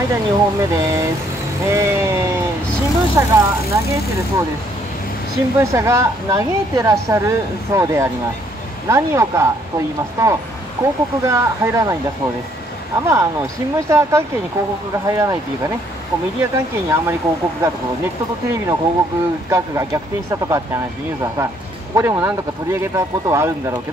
はい、では2本目です。えー、新聞社が嘆いてるそうです。新聞社が嘆いてらっしゃるそうであります。何をかと言いますと、広告が入らないんだそうです。あまあ、あの新聞社関係に広告が入らないというかね、こうメディア関係にあんまり広告がとか、ネットとテレビの広告額が逆転したとかって話、ニュースはさ、ここでも何度か取り上げたことはあるんだろうけ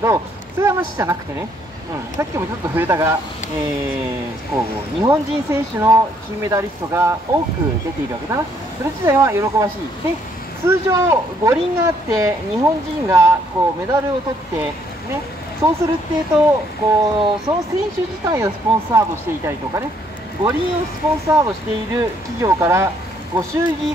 ど、そういう話じゃなくてね、うん、さっきもちょっと触れたが、えーこう日本人選手の金メダリストが多く出ているわけだな、それ自体は喜ばしい。で通常、五輪があって日本人がこうメダルを取って、ね、そうするっていうとこうその選手自体をスポンサードしていたりとかね五輪をスポンサードしている企業からご祝儀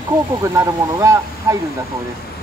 広告なるものが入るんだそうです。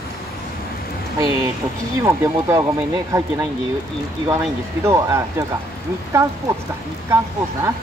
えー、と記事の出元はごめんね、書いてないんで言言わないんですけど、あ違うか、日刊スポーツか、日刊スポーツだな、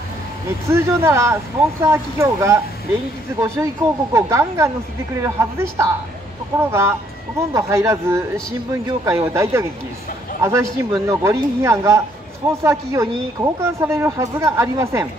え通常ならスポンサー企業が連日ご祝儀広告をガンガン載せてくれるはずでした、ところが、ほとんど入らず、新聞業界は大打撃です、朝日新聞の五輪批判がスポンサー企業に交換されるはずがありません。ね。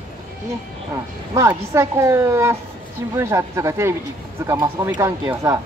うん、まあ実際こう新聞社っていうかテレビっていうかマスコミ関係はさ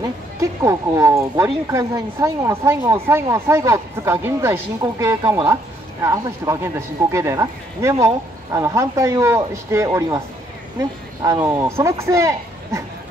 ね、結構こう五輪開催に最後の最後の最後の最後つか現在進行形かもな朝日とか現在進行形だよなでもあの反対をしておりますねあのそのくせ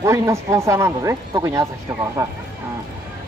五輪のスポンサーなんだぜ特に朝日とかはさ、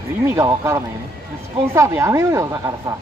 うん、意味がわからないよねスポンサードやめようよだからさ、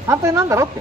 うん、反対なんだろって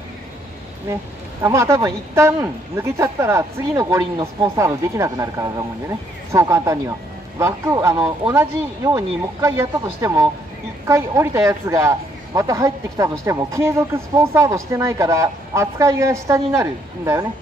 ねあまあ多分一旦抜けちゃったら次の五輪のスポンサードできなくなるからだと思うんだよねそう簡単には枠あの同じようにもう一回やったとしても1回降りたやつがまた入ってきたとしても継続スポンサードしてないから扱いが下になるんだよね、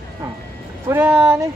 うん、そりゃあね、うん、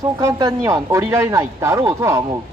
そう簡単には降りられないだろうとは思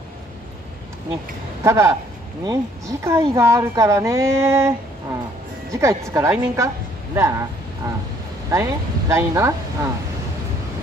う、ね、ただね次回があるからね、うん、次回っつうか来年か？だよな、うん、来年？来年だな？うん。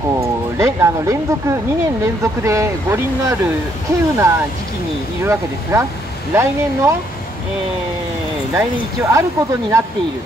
こう連あの連続2年連続で五輪のある稀有な時期にいるわけですが来年の、えー来年一応あることになっている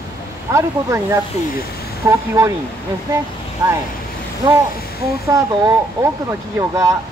あることになっている冬季五輪ですね、はい、のスポンサードを多くの企業が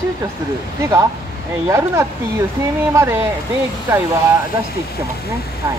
躊躇する。ていうか、えやるなっていう声明まで米議会は出してきてますね、はい、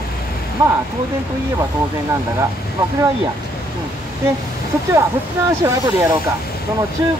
まあ当然といえば当然なんだが、まあ、それはいいや、うん、でそっちはそっちの話は後でやろうか。その中中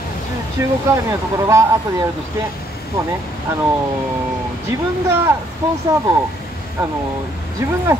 中国アーミのところは後でやるとしてそうねあのー自分がスポンサードをあのー自分が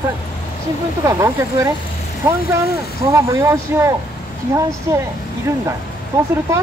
新聞とか論客がね散々その催しを批判しているんだそうすると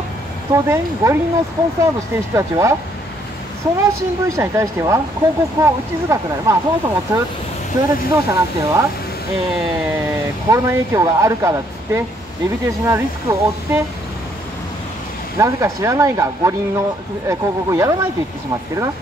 当然五輪のスポンサードしている人たちはその新聞社に対しては広告を打ちづらくなる、まあ、そもそもトヨトヨタ自動車なんていうのは、えーコロナ影響があるからっつって、レビテーショナルリスクを負って、なぜか知らないが、五輪の広告をやらないと言ってしまってるな。うん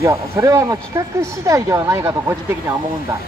いや、それはあの企画次第ではないかと個人的には思うんだ。う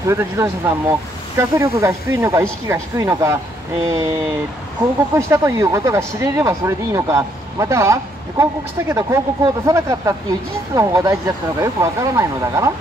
ん、トヨタ自動車さんも企画力が低いのか意識が低いのか、えー広告したということが知れればそれでいいのかまたは広告したけど広告を出さなかったっていう事実の方が大事だったのかよくわからないのだから、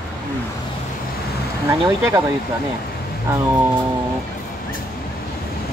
うん、何を言いたいかというとはねあの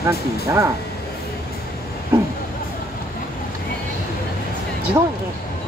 ー、なんていうかな。自動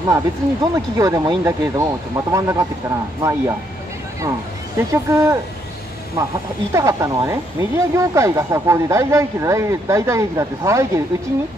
まあ別にどの企業でもいいんだけれどもちょっとまとまんなくなってきたな。まあいいや。うん。結局まあは言いたかったのはねメディア業界がさこうで大打撃だ大大打撃だって騒いでるうちにうん。い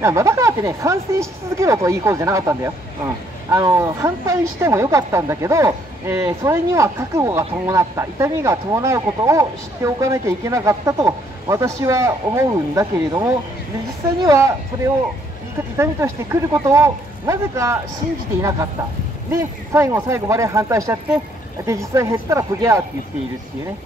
やまあだからってね賛成し続けろといいことじゃなかったんだよ。うんあの反対してもよかったんだけど、えーそれには覚悟が伴った痛みが伴うことを知っておかなきゃいけなかったと私は思うんだけれども実際にはそれを痛みとして来ることをなぜか信じていなかった。で最後最後まで反対しちゃってで実際減ったらプギャーって言っているっていうね、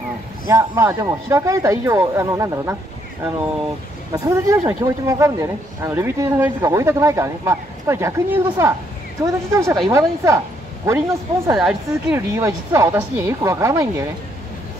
うん、いやまあでも開かれた以上あのなんだろうな。あのまあ、トヨタ自動車の気持ちもわかるんだよね、あのレビューティーション率が追いたくないからね、まあ、ただ逆に言うとさ、トヨタ自動車がいまだにさ、五輪のスポンサーであり続ける理由は、実は私にはよくわからないんだよね。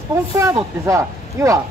スポンサードってさ、要は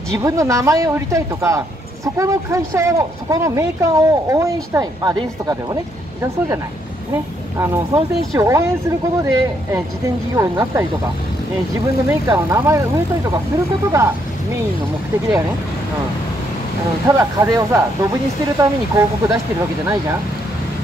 自分の名前を売りたいとか、そこの会社を、そこのメーカーを応援したい、まあ、レースとかでもね、じゃそうじゃない、ね、あのその選手を応援することで、えー自転事業になったりとか、えー自分のメーカーの名前を売れたりとかすることがメインの目的だよね。うん。あのただ風をさドブに捨てるために広告出してるわけじゃないじゃん。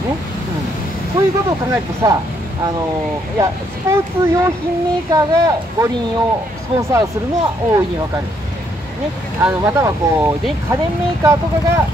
ね、うん、そういうことを考えるとさあのいやスポーツ用品メーカーが五輪をスポンサーするのは大いにわかる、ね、あのまたはこうで家電メーカーとかが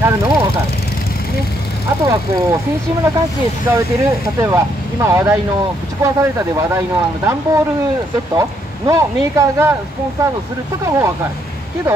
あるのもわかる、ね、あとはこう選手村関係で使われている例えば今話題のぶち壊されたで話題のあの段ボールベッドのメーカーがスポンサードするとかもわかる。けど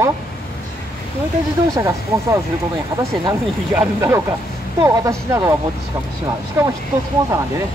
トヨタ自動車がスポンサードすることに果たして何の意味があるんだろうか。と私などは思ってしまうしかもヒットスポンサーなんでね。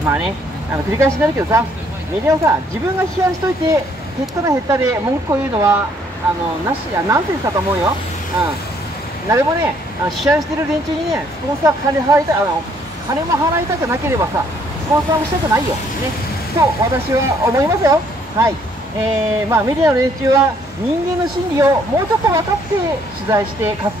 うん。まあねあの繰り返しになるけどさメディアはさ自分が批判しといて減ったら減ったで文句を言うのはあのなしやナンセンスだと思うよ。うん。誰もねあの批判してる連中にねスポンサー金払いたいあの金も払いたくなければさスポンサーもしたくないよ。ね。と私は思いますよ。はい。えー、まあ、メディアの連中は人間の心理をもうちょっと分かって取材して活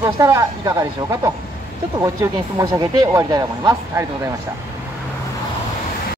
動したらいかがでしょうかとちょっとご中見申し上げて終わりたいと思います。ありがとうございました。